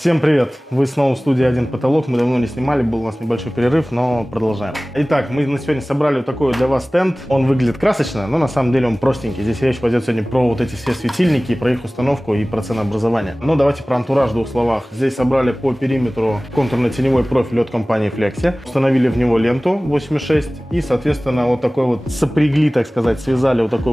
Всем привет! Вы снова в студии «Один потолок». Мы давно не снимали, был у нас небольшой перерыв, но продолжаем. Итак, мы на сегодня собрали вот такой для вас стенд. Он выглядит красочно, но на самом деле он простенький. Здесь речь пойдет сегодня про вот эти все светильники, про их установку и про ценообразование. Но давайте про антураж в двух словах. Здесь собрали по периметру контурно-теневой профиль от компании Flexi. Установили в него ленту 8.6 и, соответственно, вот такой вот сопрягли, так сказать, связали вот такой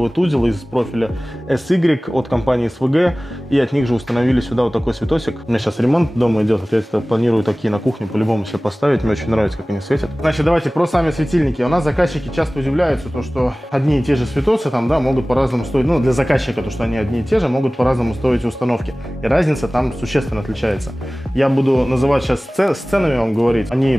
вот узел из профиля SY от компании SVG и от них же установили сюда вот такой светосик. У меня сейчас ремонт ремонт дома идет, соответственно, планирую такие на кухне по-любому себе поставить. Мне очень нравится, как они светят. Значит, давайте про сами светильники. У нас заказчики часто удивляются, то, что одни и те же светосы там, да, могут по-разному стоить. Ну, для заказчика, то, что они одни и те же, могут по-разному стоить установки. И разница там существенно отличается. Я буду называть сейчас с ценами вам говорить. Они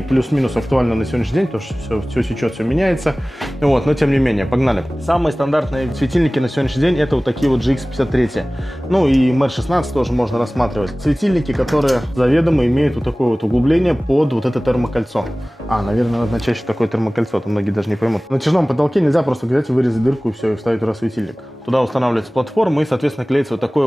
плюс-минус актуальны на сегодняшний день, потому что все, все течет, все меняется. Вот, но тем не менее, погнали. Самые стандартные светильники на сегодняшний день это вот такие вот GX53. Ну и MR16 тоже можно рассматривать. Светильники, которые которые заведомо имеют вот такое вот углубление под вот это термокольцо. А, наверное, надо начать такое термокольцо, то многие даже не поймут. На натяжном потолке нельзя просто взять вырезать дырку и все, и вставить туда светильник. Туда устанавливается платформа и, соответственно, клеится вот такое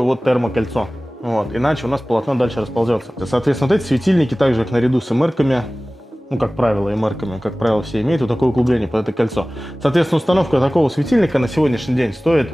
вот термокольцо. Вот, иначе у нас полотно дальше расползется. Соответственно, вот эти светильники, также как наряду с эмерками, ну, как правило, и марками, как правило, все имеют вот такое углубление под это кольцо. Соответственно, установка такого светильника на сегодняшний день стоит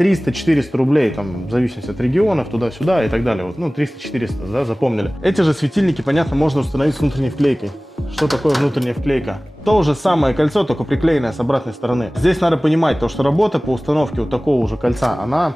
300-400 рублей, там, в зависимости от регионов, туда-сюда и так далее. Вот, ну, 300-400, да, запомнили. Эти же светильники, понятно, можно установить с внутренней вклейкой. Что такое внутренняя вклейка? То же самое кольцо, только приклеенное с обратной стороны. Здесь надо понимать, то, что работа по установке вот такого уже кольца, она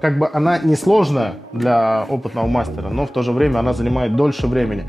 как бы она несложная для опытного мастера, но в то же время она занимает дольше времени.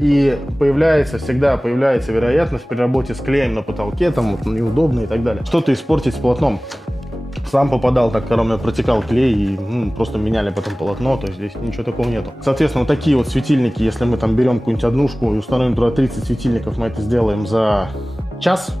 И появляется, всегда появляется вероятность при работе с клеем на потолке, там вот неудобно и так далее. Что-то испортить с полотном сам попадал, так когда у меня протекал клей, и ну, просто меняли потом полотно, то есть здесь ничего такого нету. Соответственно, вот такие вот светильники, если мы там берем какую-нибудь однушку и установим туда 30 светильников, мы это сделаем за час,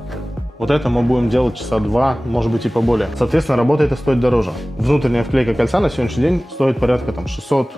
вот это мы будем делать часа два, может быть и поболее. Соответственно, работа это стоит дороже. Внутренняя вклейка кольца на сегодняшний день стоит порядка там 600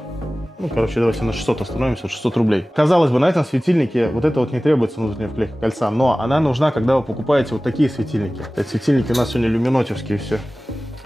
ну, короче, давайте на 600 остановимся, 600 рублей. Казалось бы, на этом светильнике вот это вот не требуется внутренняя вклейка кольца, но она нужна, когда вы покупаете вот такие светильники. Эти светильники у нас сегодня люминотевские все.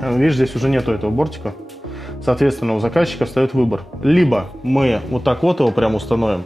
Видишь, здесь уже нету этого бортика. Соответственно, у заказчика встает выбор. Либо мы вот так вот его прям установим,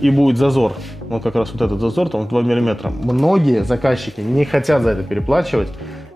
и будет зазор. Вот как раз вот этот зазор, там 2 миллиметра. Многие заказчики не хотят за это переплачивать,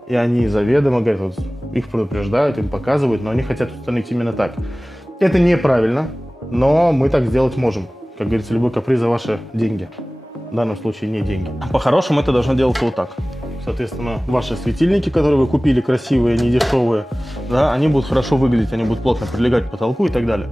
и они заведомо говорят, вот, их предупреждают, им показывают, но они хотят установить именно так. Это неправильно, но мы так сделать можем. Как говорится, любой каприз за ваши деньги. В данном случае не деньги. По-хорошему это должно делаться вот так. Соответственно, ваши светильники, которые вы купили, красивые, не дешевые, да, они будут хорошо выглядеть, они будут плотно прилегать к потолку и так далее.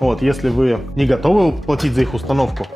Вот, если вы не готовы платить за их установку,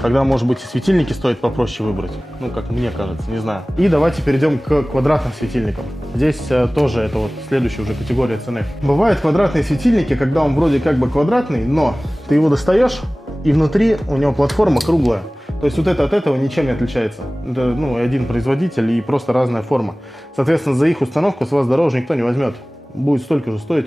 тогда, может быть, и светильники стоит попроще выбрать. Ну, как мне кажется, не знаю. И давайте перейдем к квадратным светильникам. Здесь э, тоже это вот следующая уже категория цены. Бывают квадратные светильники, когда он вроде как бы квадратный, но ты его достаешь, и внутри у него платформа круглая. То есть вот это от этого ничем не отличается. Это ну, один производитель и просто разная форма. Соответственно, за их установку с вас дороже никто не возьмет. Будет столько же стоить,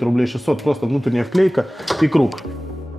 рублей 600, просто внутренняя вклейка и круг.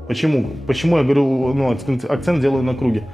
Почему? Почему я говорю, ну, акцент делаю на круге?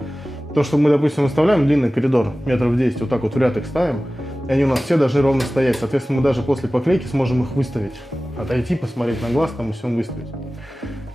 То, что мы, допустим, выставляем длинный коридор, метров 10, вот так вот в ряд их ставим, и они у нас все должны ровно стоять. Соответственно, мы даже после поклейки сможем их выставить. Отойти, посмотреть на глаз, там и все выставить.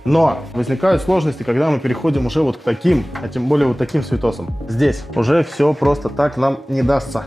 Но возникают сложности, когда мы переходим уже вот к таким, а тем более вот таким светосам. Здесь уже все просто так нам не дастся.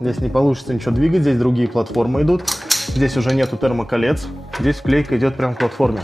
Здесь не получится ничего двигать, здесь другие платформы идут. Здесь уже нету термоколец. Здесь вклейка идет прямо к платформе.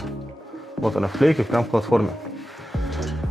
Вот она вклейка прямо к платформе.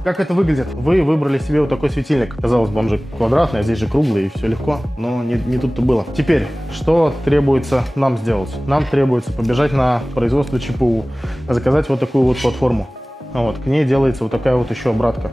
Как это выглядит? Вы выбрали себе вот такой светильник. Казалось бы, он же квадратный, а здесь же круглый, и все легко. Но не, не тут-то было. Теперь, что требуется нам сделать? Нам требуется побежать на производство ЧПУ, заказать вот такую вот платформу. Вот, к ней делается вот такая вот еще обратка.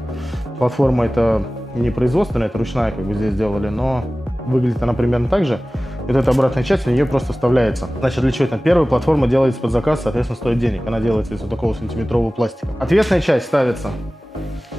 Платформа это не производственная, это ручная, как бы здесь сделали, но выглядит она примерно так же. Вот эта обратная часть, в нее просто вставляется. Значит, для чего это? Первая платформа делается под заказ, соответственно, стоит денег. Она делается из вот такого сантиметрового пластика. Ответная часть ставится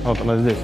вот она здесь.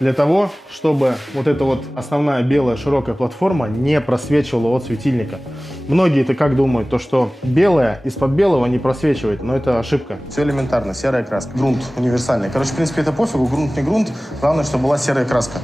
Для того, чтобы вот эта вот основная белая широкая платформа не просвечивала от светильника. Многие это как думают, то что белое из-под белого не просвечивает, но это ошибка. Все элементарно, серая краска. Грунт универсальный. Короче, в принципе, это пофигу, грунт не грунт. Главное, чтобы была серая краска.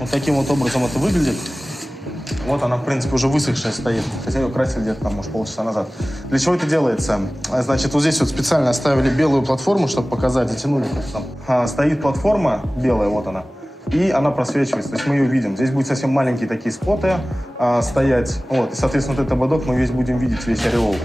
Вот таким вот образом это выглядит. Вот она, в принципе, уже высохшая стоит. Хотя ее красили где-то там, может, полчаса назад. Для чего это делается? А, значит, вот здесь вот специально оставили белую платформу, чтобы показать, затянули. А, стоит платформа белая, вот она и она просвечивается, то есть мы ее видим. Здесь будут совсем маленькие такие споты а, стоять, вот, и, соответственно, вот этот ободок мы весь будем видеть, весь ореол.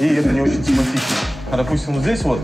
И это не очень симпатично. А, допустим, вот здесь вот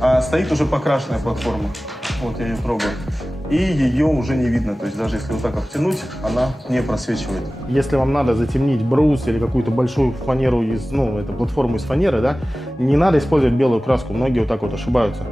а, стоит уже покрашенная платформа, вот я ее трогаю, и ее уже не видно, то есть даже если вот так обтянуть, она не просвечивает. Если вам надо затемнить брус или какую-то большую фанеру из, ну, это платформу из фанеры, да, не надо использовать белую краску, многие вот так вот ошибаются.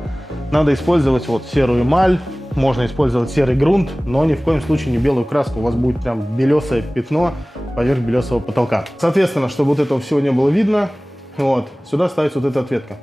Надо использовать вот серую эмаль, можно использовать серый грунт, но ни в коем случае не белую краску. У вас будет прям белесое пятно поверх белесого потолка. Соответственно, чтобы вот этого всего не было видно, вот, сюда ставится вот эта ответка.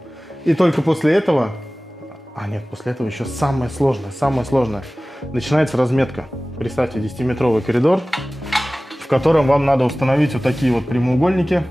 И только после этого, а нет, после этого еще самое сложное, самое сложное, начинается разметка. Представьте 10-метровый коридор, в котором вам надо установить вот такие вот прямоугольники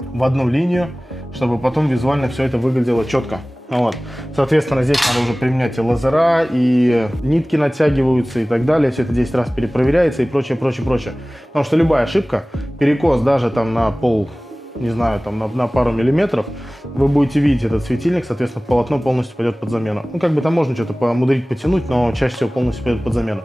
в одну линию, чтобы потом визуально все это выглядело четко. Вот. Соответственно, здесь надо уже применять и лазера, и нитки натягиваются и так далее. Все это 10 раз перепроверяется и прочее, прочее, прочее. Потому что любая ошибка, перекос даже там на пол, не знаю, там на, на пару миллиметров, вы будете видеть этот светильник, соответственно, полотно полностью пойдет под замену. Ну, как бы там можно что-то помудрить, потянуть, но чаще всего полностью пойдет под замену.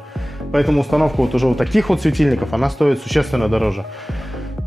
Поэтому установка вот уже вот таких вот светильников, она стоит существенно дороже.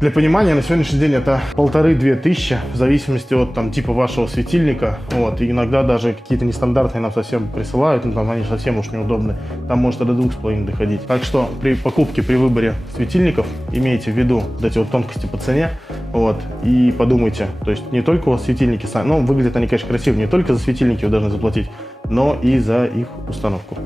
Для понимания, на сегодняшний день это полторы-две тысячи, в зависимости от там, типа вашего светильника. Вот. И иногда даже какие-то нестандартные нам совсем присылают, ну там они совсем уж неудобны. Там может до двух с половиной доходить. Так что при покупке, при выборе светильников имейте в виду вот эти вот тонкости по цене. Вот. И подумайте, то есть не только у вас светильники, ну выглядят они, конечно, красиво, не только за светильники вы должны заплатить, но и за их установку.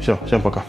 Все, всем пока.